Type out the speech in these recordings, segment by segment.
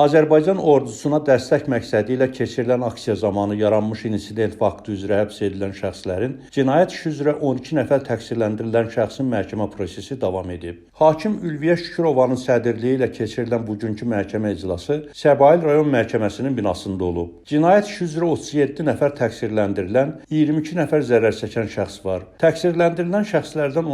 Azərbaycan ordusuna dəstək məqsədi ilə keçirilən aksiya zamanı yaranmış insident faktı üzrə həbs edilən şəxslərin cinayət işi üzrə 12 nəfər təqsirləndirilən şəxsin məhkəmə prosesi davam edib. Hakim Ülviyə Şükürovanın sədrliyi ilə keçirilən bugünkü məhkəmə iclası Səbail rayon məhkəməsinin binasında olub. Cinayət işi üzrə 37 nəfər təqsirləndirilən, 22 nəfər zərər çəkən şəxs var. Təqsirləndirilən şəxslərdən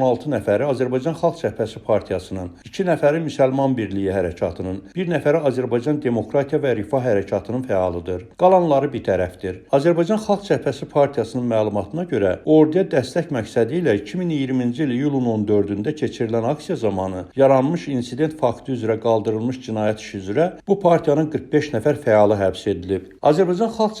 16 nəfəri Azərbaycan Xalq Cəbhəsi Partiyasının, 2 nəfəri Müsəlman Birliyi Hərəkatının, 1 nəfəri Azərbaycan Demokratiya və Rifah Hərəkatının fəalıdır. Qalanları bir tərəfdir. Azərbaycan Xalq Cəbhəsi Partiyasının məlumatına görə orduya dəstək məqsədi ilə 2020-ci il iyulun 14-də keçirilən aksiya zamanı yaranmış insident faktı üzrə qaldırılmış cinayət işi üzrə bu partiyanın 45 nəfər fəalı həbs edilib. Azərbaycan Xalq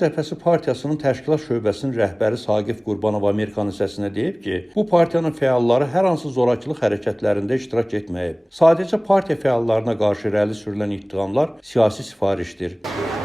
Cəbhəsi Partiyasının təşkilat şöbəsinin rəhbəri Saqif Qurbanov Amerikan hissəsinə deyib ki, bu partiyanın fəalları hər hansı zorakılıq hərəkətlərində iştirak etməyib. Sadəcə partiya fəallarına qarşı irəli sürülən ittihamlar siyasi sifarişdir.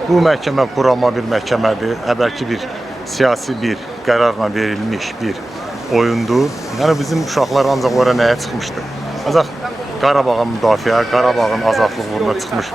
Bu məhkəmə qurama bir məhkəmədir. Əvvəlki bir siyasi bir qərarla verilmiş bir oyundur. Yəni bizim uşaqlar ancaq ora nəyə çıxmışdı? Ancaq Qarabağa müdafiə, Qarabağın azadlıq uğruna çıxmış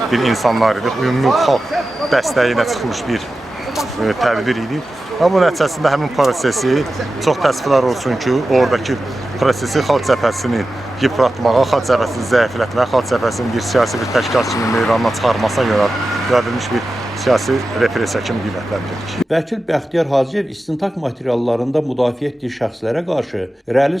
bir insanlar idi. Ümumi xalq dəstəyi ilə çıxmış bir e, tədbir idi. Və bu nəticəsində həmin prosesi çox təəssüflər olsun ki, oradakı prosesi xalq cəbhəsinin yıpratmağa, xalq cəbhəsini zəiflətməyə, xalq cəbhəsinin bir siyasi bir təşkilat kimi meydanına çıxarmasına yönəl yönədilmiş bir siyasi repressiya kimi qiymətləndirilir. Vəkil Bəxtiyar Hacıyev istintaq materiallarında müdafiə etdiyi şəxslərə qarşı irəli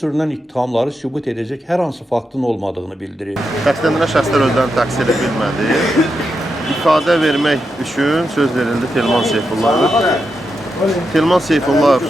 sürülən ittihamları sübut edəcək hər hansı faktın olmadığını bildirib. Təqsirləndirilən şəxslər özlərini təqsir bilmədi. İfadə vermək üçün söz verildi Telman Seyfullah'a. Telman Seyfullah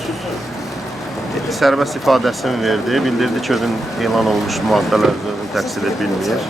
sərbəst ifadəsini verdi. Bildirdi ki, özün elan olmuş maddələr özünü təqsir bilmir.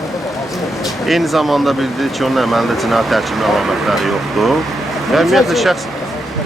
Eyni zamanda bildirdi ki, onun əməlində cinayət tərkibinin əlamətləri yoxdur. Və ümumiyyətlə şəxs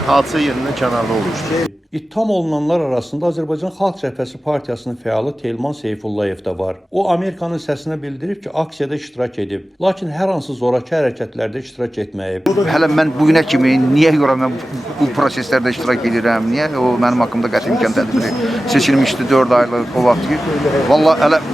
hadisə yerindən kənarda olmuşdur. İttiham olunanlar arasında Azərbaycan Xalq Cəbhəsi Partiyasının fəalı Telman Seyfullayev də var. O Amerikanın səsinə bildirib ki, aksiyada iştirak edib, lakin hər hansı zorakı hərəkətlərdə iştirak etməyib. Hələ mən bu günə kimi niyə görə mən bu proseslərdə iştirak edirəm? Niyə o mənim haqqımda qəti imkan tədbiri seçilmişdi 4 aylıq o vaxt ki. Valla hələ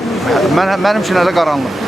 mən mənim üçün hələ qaranlıq.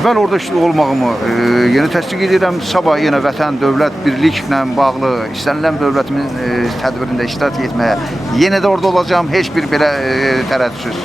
Mən orada olmağımı e, yenə təsdiq edirəm. Sabah yenə vətən, dövlət, birliklə bağlı istənilən dövlətimin e, tədbirində iştirak etməyə yenə də orada olacağam. Heç bir belə e, tərəddüdsüz.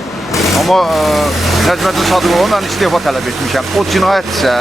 Amma e, Nəcməddin Sadıqova mən istefa tələb etmişəm. O cinayətsə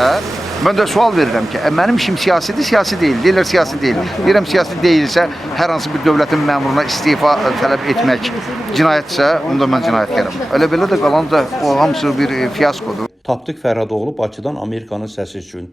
Mən də sual verirəm ki, ə, mənim işim siyasidir, siyasi deyil. Deyirlər siyasi deyil. Deyirəm siyasi deyilsə, hər hansı bir dövlətin məmuruna istefa ə, tələb etmək cinayətsə, onda mən cinayətkaram. Elə belə də qalan da o hamısı bir e, fiaskodur. Tapdıq Fərhadoğlu Bakıdan Amerikanın səsi üçün.